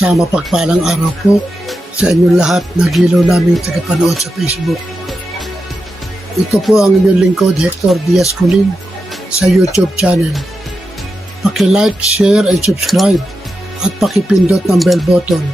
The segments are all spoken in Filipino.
Sa mapagpalang araw po sa inyong lahat na gilo namin tagapanood sa Facebook. Ito po ang inyong lingkod Hector Diaz Colin sa YouTube channel. Paki-like, share, and subscribe at pakipindot ng bell button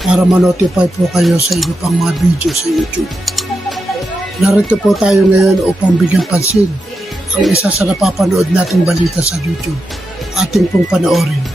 para ma-notify po kayo sa iba pang mga video sa YouTube. Narito po tayo ngayon upang bigyan pansin ang isa sa napapanood nating balita sa YouTube. Ating pong panoorin.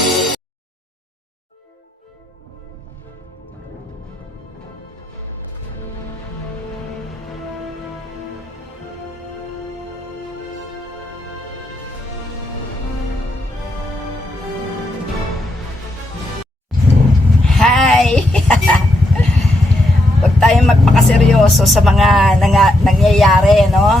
Tayong magpakaseryoso sa mga nanga, nangyayari, no?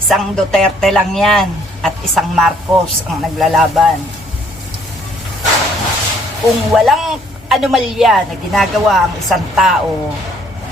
Isang Duterte lang yan at isang Marcos ang naglalaban. Kung walang anomalya na ginagawa ang isang tao,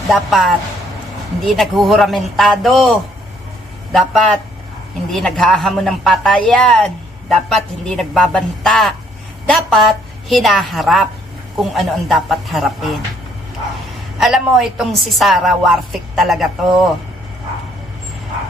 dapat hindi naghuhuramentado, dapat hindi naghahamon ng patayan, dapat hindi nagbabanta, dapat hinaharap kung ano ang dapat harapin. Alam mo, itong si Sarah Warfic talaga to.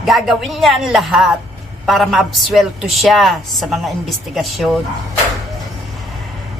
Gagawin niya ang lahat para maabswelto siya sa mga investigasyon.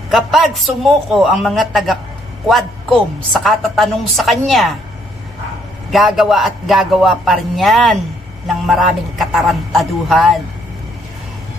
Kapag sumuko ang mga taga Quadcom sa katatanong sa kanya, gagawa at gagawa pa rin yan ng maraming katarantaduhan.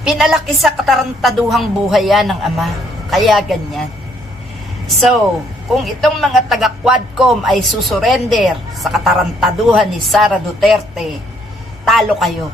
Pinalaki sa katarantaduhang buhay yan ng ama. Kaya ganyan. So, kung itong mga taga Quadcom ay susurrender sa katarantaduhan ni Sara Duterte, talo kayo.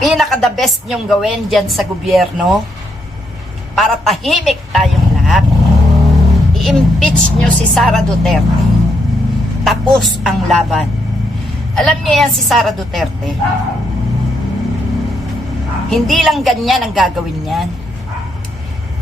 Pinaka the best nyong gawin dyan sa gobyerno para tahimik tayong lahat. I-impeach nyo si Sara Duterte. Tapos ang laban. Alam niyo yan si Sara Duterte. Hindi lang ganyan ang gagawin yan.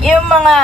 Yung mga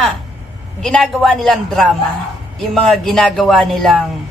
ginagawa nilang drama, yung mga ginagawa nilang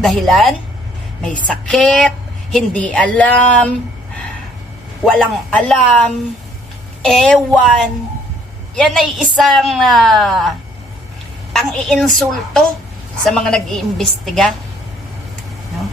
dahilan, may sakit, hindi alam, walang alam, ewan, yan ay isang uh, pang-iinsulto sa mga nag-iimbestiga. No?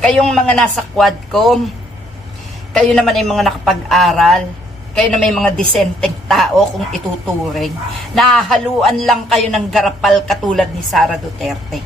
Kayong mga nasa Quadcom, kayo naman ay mga nakapag-aral, kayo na may mga disenteng tao kung ituturing. Nahahaluan lang kayo ng garapal katulad ni Sara Duterte.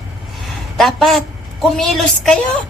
Dapat, kumilos kayo.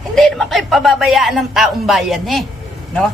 Hindi naman kayo pababayaan ng taong bayan eh. No?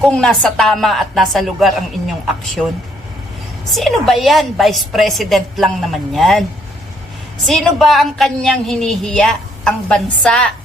Kung nasa tama at nasa lugar ang inyong aksyon. Sino ba yan? Vice President lang naman yan. Sino ba ang kanyang hinihiya? Ang bansa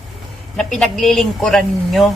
na pinaglilingkuran ninyo?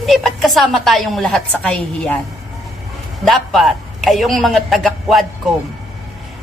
Hindi ba't kasama tayong lahat sa kahihiyan? Dapat, kayong mga taga-Quadcom,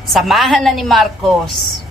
samahan na ni Marcos,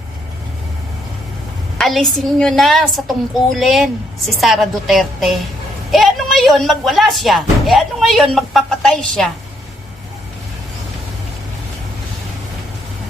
alisin nyo na sa tungkulin si Sara Duterte. Eh ano ngayon, magwala siya? Eh ano ngayon, magpapatay siya?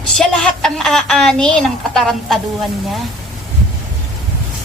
Siya lahat ang aani ng katarantaduhan niya.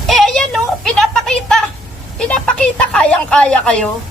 Eh ayan o, pinapakita. Pinapakita kayang-kaya kayo.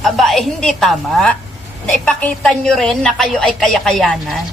Aba, eh hindi tama. Naipakita nyo rin na kayo ay kaya-kayanan.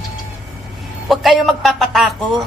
Huwag kayo magpapatako.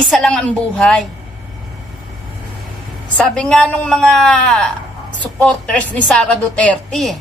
Isa lang ang buhay. Sabi nga nung mga supporters ni Sara Duterte, eh,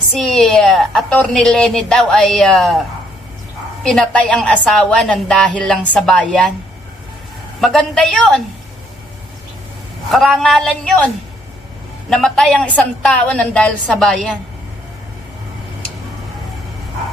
si uh, Attorney Lenny daw ay uh, pinatay ang asawa ng dahil lang sa bayan. Maganda yon. Karangalan yon. Namatay ang isang tao ng dahil sa bayan.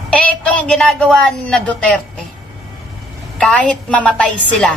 Eh, itong ginagawa na Duterte, kahit mamatay sila,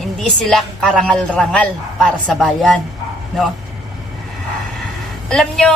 hindi sila karangal-rangal para sa bayan. No? Alam nyo,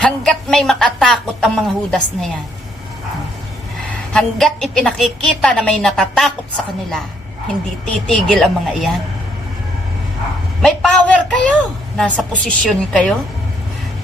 hanggat may matatakot ang mga hudas na yan, hanggat ipinakikita na may natatakot sa kanila, hindi titigil ang mga iyan. May power kayo. Nasa posisyon kayo.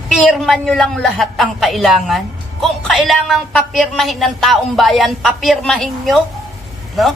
Pirman nyo lang lahat ang kailangan. Kung kailangang papirmahin ng taong bayan, papirmahin nyo. No?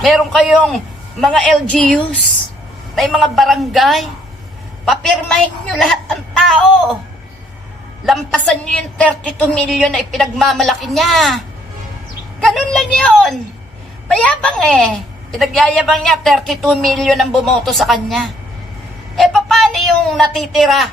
Meron kayong mga LGUs, may mga barangay, papirmahin nyo lahat ng tao. Lampasan nyo yung 32 million na ipinagmamalaki niya. Ganun lang yun. Mayabang eh. Pinagyayabang niya 32 million ang bumoto sa kanya. Eh, paano yung natitira?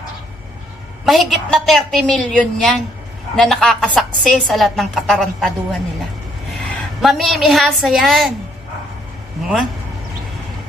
Mahigit na 30 million yan na nakakasaksi sa lahat ng katarantaduhan nila. Mamimihasa yan. Hmm?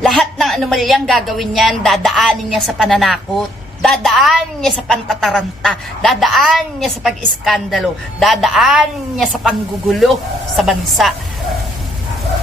Lahat ng anomalyang gagawin niyan, dadaanin niya sa pananakot. Dadaan niya sa pantataranta. Dadaan niya sa pag-iskandalo. Dadaan niya sa panggugulo sa bansa.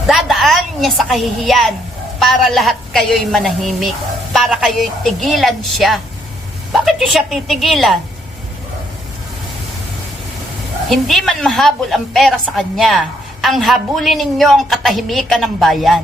Dadaan niya sa kahihiyan para lahat kayo'y manahimik. Para kayo'y tigilan siya. Bakit niyo siya titigilan? Hindi man mahabol ang pera sa kanya, ang habulin ninyo ang katahimikan ng bayan.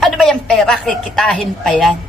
Ano ba yung pera? Kikitahin pa yan.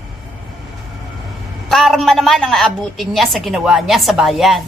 Karma naman ang aabutin niya sa ginawa niya sa bayan.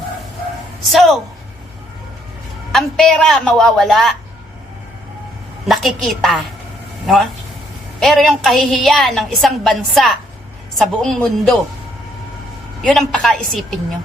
So, ang pera mawawala, nakikita. No? Pero yung kahihiyan ng isang bansa sa buong mundo, yun ang pakaisipin nyo.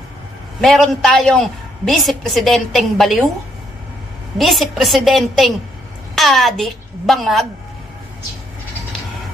Meron tayong vice-presidenteng baliw, vice-presidenteng adik, bangag,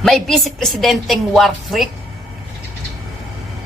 may vice-presidenteng war freak,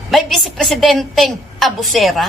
may vice-presidenteng abusera.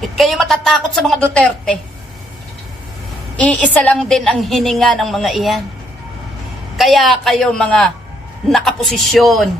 At kayo matatakot sa mga Duterte. Iisa lang din ang hininga ng mga iyan. Kaya kayo mga nakaposisyon,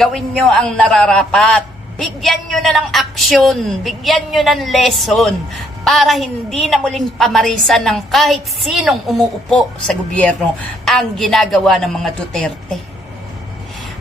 gawin nyo ang nararapat. Bigyan nyo na ng aksyon, bigyan nyo ng lesson para hindi na muling pamarisan ng kahit sinong umuupo sa gobyerno ang ginagawa ng mga Duterte.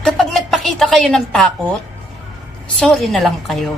Kapag nagpakita kayo ng takot, sorry na lang kayo.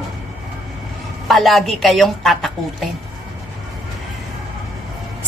Palagi kayong tatakutin.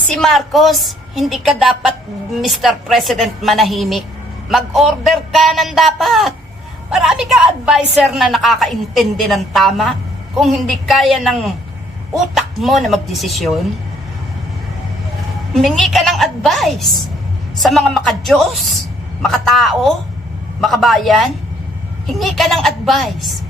Si Marcos, hindi ka dapat Mr. President manahimik. Mag-order ka ng dapat. Marami ka advisor na nakakaintindi ng tama. Kung hindi kaya ng utak mo na magdesisyon, humingi ka ng advice sa mga makadiyos, makatao, makabayan. Hingi ka ng advice.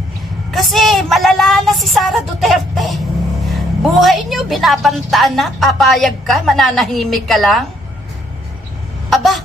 Kasi malala na si Sara Duterte. Buhay niyo binabantaan na, papayag ka, mananahimik ka lang. Aba,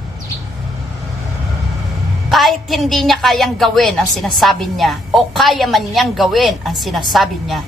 kahit hindi niya kayang gawin ang sinasabi niya o kaya man niyang gawin ang sinasabi niya,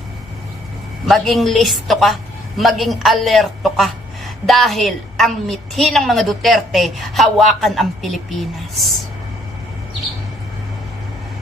maging listo ka, maging alerto ka dahil ang mithi ng mga Duterte hawakan ang Pilipinas.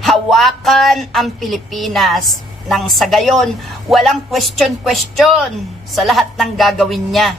Hawakan ang Pilipinas nang sa gayon walang question-question sa lahat ng gagawin niya.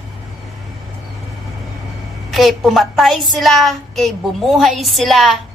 Kay pumatay sila, kay bumuhay sila,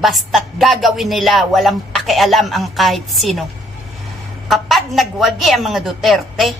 basta't gagawin nila, walang pakialam ang kahit sino. Kapag nagwagi ang mga Duterte,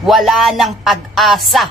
wala nang pag-asa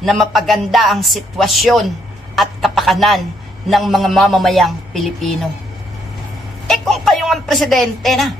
na mapaganda ang sitwasyon at kapakanan ng mga mamamayang Pilipino. Eh kung kayo ang presidente na,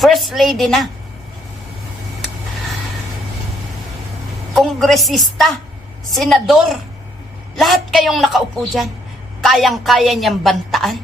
first lady na, kongresista, senador, lahat kayong nakaupo dyan, kayang-kaya niyang bantaan.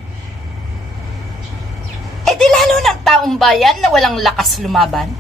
Eh di lalo ng taong bayan na walang lakas lumaban.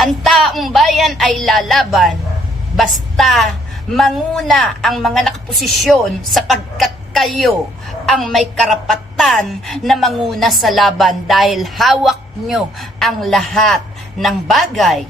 Ang taong bayan ay lalaban basta manguna ang mga nakaposisyon sapagkat kayo ang may karapatan na manguna sa laban dahil hawak nyo ang lahat ng bagay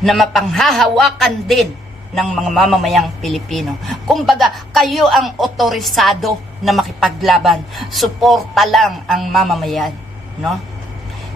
na mapanghahawakan din ng mga mamamayang Pilipino. Kumbaga, kayo ang otorisado na makipaglaban. Suporta lang ang mamamayan, no?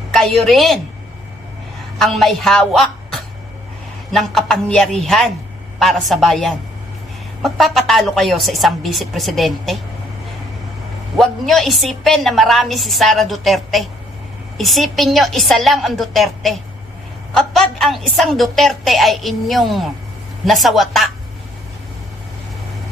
Kayo rin ang may hawak ng kapangyarihan para sa bayan. Magpapatalo kayo sa isang vice presidente. Huwag nyo isipin na marami si Sara Duterte. Isipin nyo isa lang ang Duterte. Kapag ang isang Duterte ay inyong nasawata,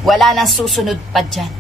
wala nang susunod pa dyan.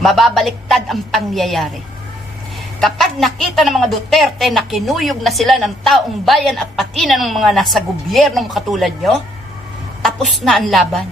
Mababaliktad ang pangyayari. Kapag nakita ng mga Duterte na kinuyog na sila ng taong bayan at pati na ng mga nasa gobyernong katulad nyo, tapos na ang laban.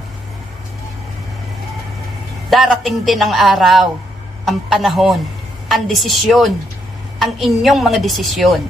Darating din ang araw, ang panahon, ang desisyon, ang inyong mga desisyon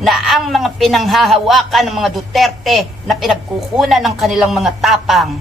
na ang mga pinanghahawakan ng mga Duterte na pinagkukunan ng kanilang mga tapang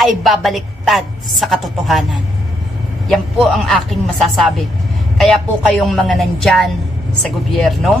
ay babaliktad sa katotohanan. Yan po ang aking masasabi. Kaya po kayong mga nandyan sa gobyerno,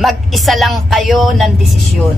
mag-isa lang kayo ng desisyon.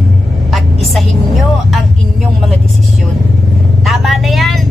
Pag-isahin nyo ang inyong mga desisyon. Tama na yan.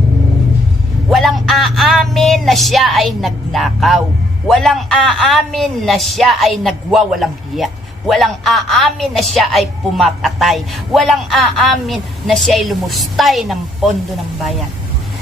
Walang aamin na siya ay nagnakaw. Walang aamin na siya ay nagwawalang hiya. Walang aamin na siya ay pumakatay. Walang aamin na siya ay lumustay ng pondo ng bayan.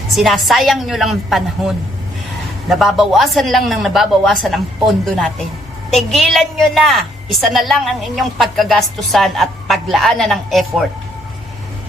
Sinasayang nyo lang ang panahon. Nababawasan lang ng nababawasan ang pondo natin. Tigilan nyo na. Isa na lang ang inyong pagkagastusan at paglaanan ng effort.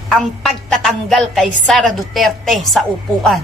Ang pagtatanggal kay Sara Duterte sa upuan.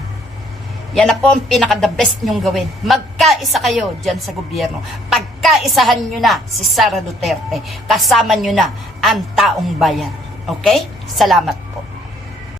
Yan na po ang pinaka-the best nyong gawin. Magkaisa kayo dyan sa gobyerno. Pagkaisahan nyo na si Sara Duterte. Kasama nyo na ang taong bayan. Okay? Salamat po.